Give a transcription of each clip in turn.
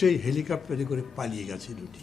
সেই হেলিকপ্টারে করে পালিয়ে গেছে দুটি।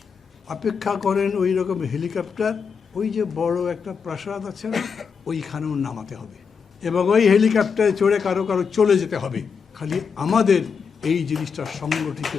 অপেক্ষা করেন ওই রকম হেলিকপ্টার, ওই যে বড় একটা প্রাসাদ আছে না, ওইখানেও নামাতে হবে। এবং ওই হেলিকপ্টারে চড়ে কারও কারও চলে যেতে হবে। খালি আমাদের এই জিনিসটা সংগঠিত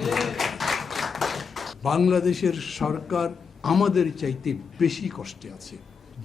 বাংলাদেশের সরকার আমাদের চাইতে বেশি কষ্টে আছে।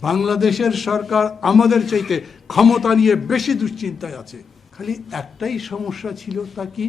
বাংলাদেশের সরকার আমাদের চাইতে ক্ষমতা নিয়ে বেশি দুশ্চিন্তায় আছে। খালি একটাই সমস্যা ছিল তা কি?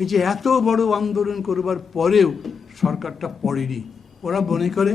এই যে এত বড় আন্দোলন করবার পরেও সরকারটা পড়েনি। ওরা মনে করে,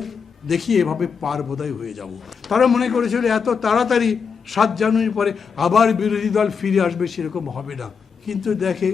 দেখি এভাবে পার বোধহয় হয়ে যাব। তারা মনে করেছিল, এত তাড়াতাড়ি সাত জানুয়ারি পরে আবার বিরোধী দল ফিরে আসবে, সেরকম হবে না। কিন্তু দেখে,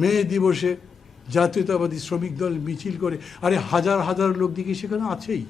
মে দিবসে জাতীয়তাবাদী শ্রমিক দল মিছিল করে, আরে হাজার হাজার লোক দেখি সেখানে আছেই।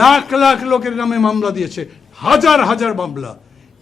লাখ লাখ লোকের নামে মামলা দিয়েছে, হাজার হাজার মামলা।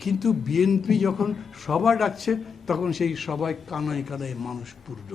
কিন্তু বিএনপি যখন সভা ডাকছে, তখন সেই সবাই কানায় কানায় মানুষ পূর্ণ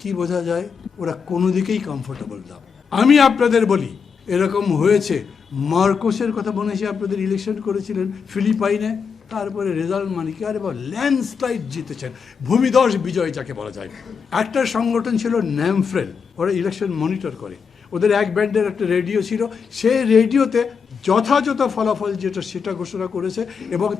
কি বোঝা যায়? ওরা কোনো দিকেই কমফোর্টেবল না। আমি আপনাদের বলি, এরকম হয়েছে। মার্কোসের কথা মনে আছে আপনাদের ইলেকশন করেছিলেন ফিলিপাইনে, তারপরে রেজাল্ট মানে কি আরে ল্যান্ডস্লাইড জিতেছেন। ভূমিদশ বিজয় যাকে বলা যায়। একটা সংগঠন ছিল ন্যামফ্রেল, ওরা ইলেকশন মনিটর করে। ওদের এক ব্যান্ডের একটা রেডিও ছিল। সেই রেডিওতে যথাযথ ফলাফল যেটা, সেটা ঘোষণা করেছে এবং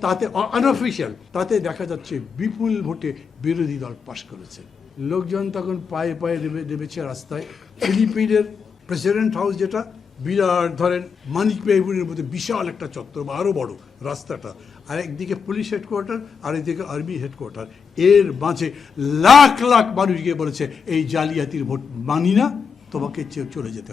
তাতে আনঅফিসিয়াল তাতে দেখা যাচ্ছে বিপুল ভোটে বিরোধী দল পাশ করেছে। লোকজন তখন পায়ে পায়ে নেমে নেমেছে রাস্তায়। ফিলিপিনের প্রেসিডেন্ট হাউস যেটা, বিরাট ধরেন, মানিক মেহবুবের মধ্যে বিশাল একটা চত্বর বা আরও বড় রাস্তাটা। আর একদিকে পুলিশ হেডকোয়ার্টার আর একদিকে আর্মি হেডকোয়ার্টার এর মাঝে লাখ লাখ মানুষ গিয়ে বলেছে, এই জালিয়াতির ভোট মানি না, তোমাকে চলে যেতে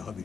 হবে।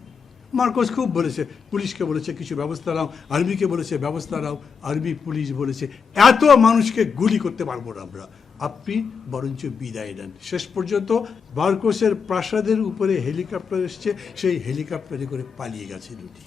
মার্কোস খুব বলেছে, পুলিশকে বলেছে, কিছু ব্যবস্থা নাও আর্মিকে বলেছে, ব্যবস্থা নাও। আর্মি পুলিশ বলেছে, এত মানুষকে গুলি করতে পারব না আমরা। আপনি বরঞ্চ বিদায় নেন। শেষ পর্যন্ত বার্কোসের প্রাসাদের উপরে হেলিকপ্টার এসছে, সেই হেলিকপ্টারে করে পালিয়ে গেছে দুটি।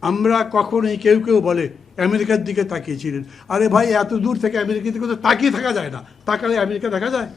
আমরা কখনোই কেউ কেউ বলে, আমেরিকার দিকে তাকিয়েছিলেন। আরে ভাই, এত দূর থেকে আমেরিকার দিকে তো তাকিয়ে থাকা যায় না। তাকালে আমেরিকা দেখা যায়।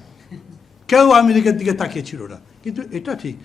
কেউ আমেরিকার দিকে তাকিয়েছিল না। কিন্তু এটা ঠিক,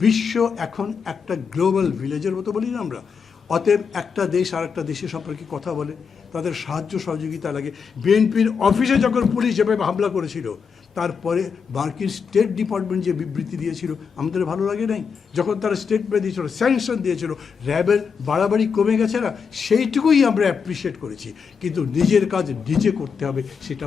বিশ্ব এখন একটা গ্লোবাল ভিলেজের মতো বলি না আমরা। অতএব একটা দেশ আর একটা দেশের সম্পর্কে কথা বলে, তাদের সাহায্য সহযোগিতা লাগে। বিএনপির অফিসে যখন পুলিশ যেভাবে হামলা করেছিল তারপরে মার্কিন স্টেট ডিপার্টমেন্ট যে বিবৃতি দিয়েছিল, আমাদের ভালো লাগে নাই? যখন তারা স্টেটমেন্ট দিয়েছিল, স্যাংশন দিয়েছিল, র্যাবের বাড়াবাড়ি কমে গেছে না? সেইটুকুই আমরা অ্যাপ্রিসিয়েট করেছি। কিন্তু নিজের কাজ নিজে করতে হবে, সেটা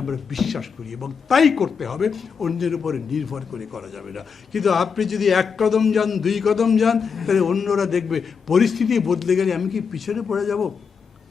আমরা বিশ্বাস করি এবং তাই করতে হবে। অন্যের উপরে নির্ভর করে করা যাবে না। কিন্তু আপনি যদি এক কদম যান, দুই কদম যান, তাহলে অন্যরা দেখবে পরিস্থিতি বদলে গেলে আমি কি পিছনে পড়ে যাব?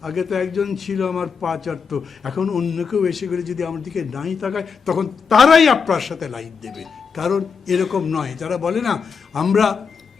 আগে তো একজন ছিল আমার পা চাটতো এখন অন্য কেউ এসে গেলে যদি আমার দিকে নাই তাকায়, তখন তারাই আপনার সাথে লাইন দেবে। কারণ এরকম নয়। যারা বলে না, আমরা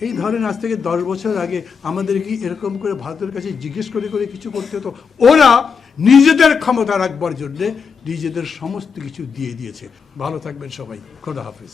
এই ধরেন আজ থেকে দশ বছর আগে আমাদের কি এরকম করে ভারতের কাছে জিজ্ঞেস করে করে কিছু করতে হতো, ওরা নিজেদের ক্ষমতা রাখবার জন্যে নিজেদের সমস্ত কিছু দিয়ে দিয়েছে। ভালো থাকবেন সবাই। খোদা হাফিজ।